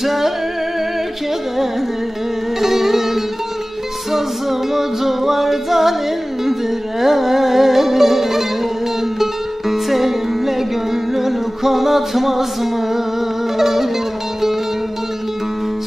terk edenim Sazımı duvardan indirenim Tenimle gönlünü kanatmaz mı?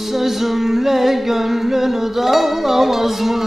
Sözümle gönlünü dağlamaz mı?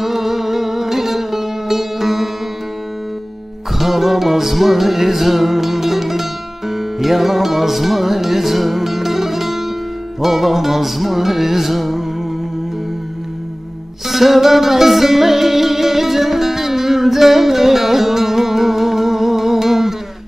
Kalamaz mıydın? Yanamaz mıydın? Olamaz mıydın? Sevemez miydin demiyorum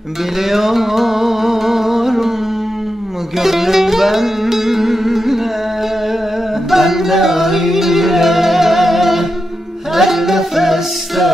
Biliyorum gönlüm benle Ben de öyle her nefeste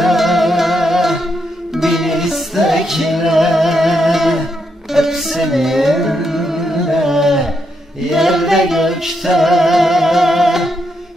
Yerde gökte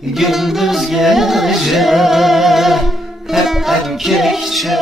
Gündüz gece Hep erkekçe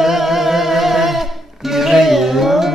Yüreğimle.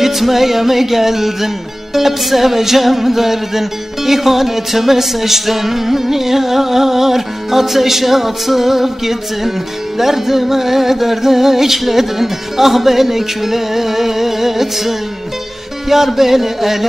Gitmeye mi geldin? Hep seveceğim derdin. İhanetimi seçtin yar. Ateşe atıp gittin. Derdime dert ekledin. Ah beni kül ettin Yar beni el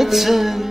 ettin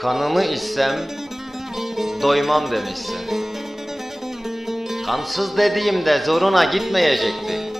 Kanımı içsem doymam demişsin. Kansız dediğimde zoruna gitmeyecekti.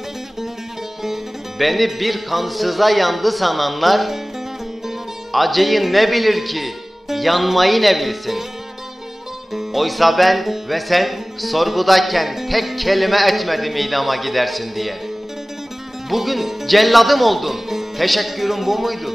Beni bir kansıza yandı sananlar acıyı ne bilir ki yanmayı ne bilsin. Oysa ben ve sen sorgudayken tek kelime etmedim idama gidersin diye. Bugün celladım oldun. Teşekkürün bu muydu?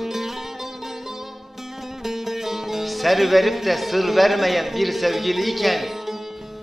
Ser verip de sır vermeyen bir sevgiliyken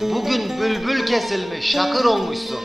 Bugün bülbül kesilmiş şakır olmuşsun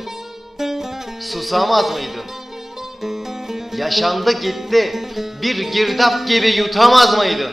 Susamaz mıydın? Yaşandı gitti bir girdap gibi yutamaz mıydın?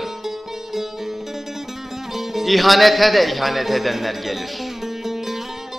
İhanete de ihanet edenler gelir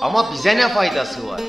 Ama bize ne faydası var?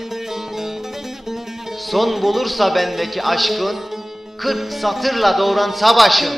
Son bulursa bendeki aşkın Kırk satırla doğransa başın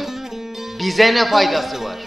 Bize ne faydası var?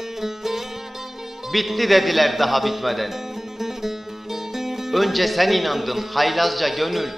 Bitti dediler daha bitmeden. Önce sen inandın haylazca gönül.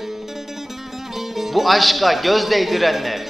Bu aşka göz değdirenler,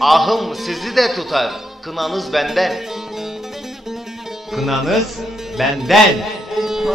ahım sizi de tutar, kınanız benden. Kınanız benden.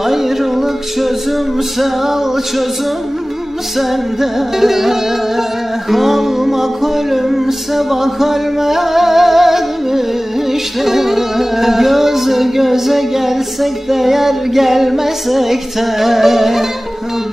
Ayrılık çözümse al çözüm sende. Olmak ölümse bak ölmemiş de Göz göze gelsek de yer gelmesek de.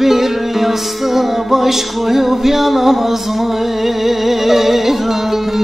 Bir yastığa baş koyup yanamaz mıydın?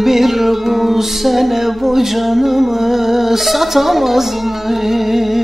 Bir bu sene bu canımı satamaz mıydın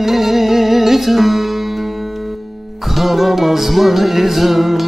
Kalamaz mıydın?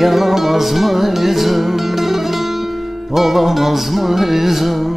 Yanamaz mıydın? Olamaz mıydın?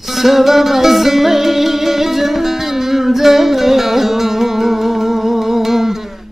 Sevemez miydin demiyorum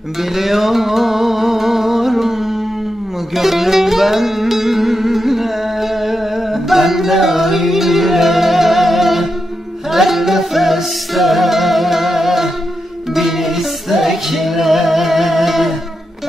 Biliyorum gönlüm benle Ben de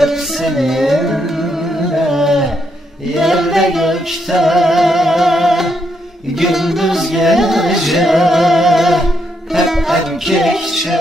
Hep seninle Yerde gökte Gündüz gece Hep erkekçe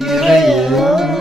Yüreğimle.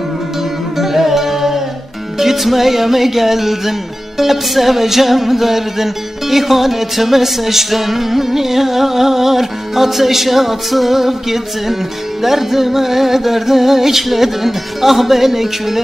Gitmeye mi geldin? Hep seveceğim derdin İhanetimi seçtin yar. Ateşe atıp gittin Derdime dert ekledin. Ah beni kül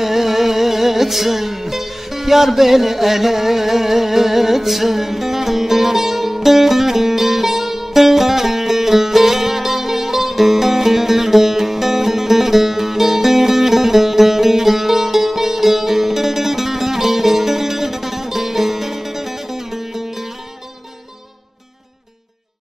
ettin Yar beni el ettin